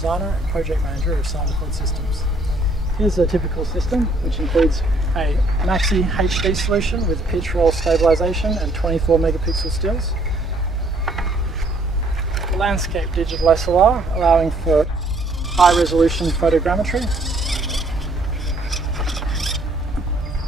designer and project manager of Cyberquad Systems. Here's a typical system, which includes a Maxi HD solution with pitch roll stabilization and 24 megapixel stills. Landscape digital SLR, allowing for high resolution photogrammetry.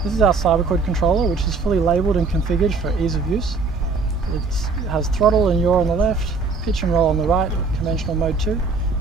This is our Cyberquad controller, which is fully labelled and configured for ease of use. It has throttle and yaw on the left, pitch and roll on the right, conventional mode 2,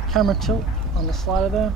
camera tilt on the slider there,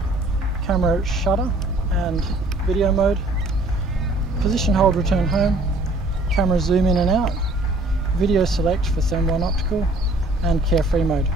camera shutter and video mode, position hold return home, camera zoom in and out, video select for thermal and optical, and carefree mode.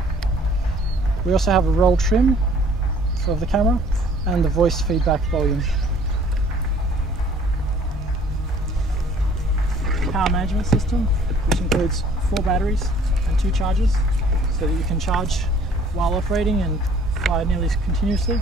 We also have a roll trim for the camera and the voice feedback volume. Power management system, which includes four batteries and two chargers, so that you can charge while operating and fly nearly continuously.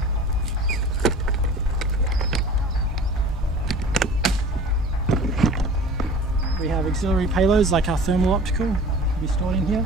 We have auxiliary payloads like our thermal optical to be stored in here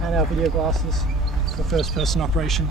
and our video glasses for first person operation.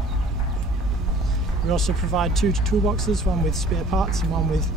We also provide two toolboxes, one with spare parts and one with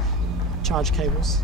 charge cables.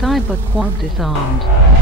Cyber quad disarmed.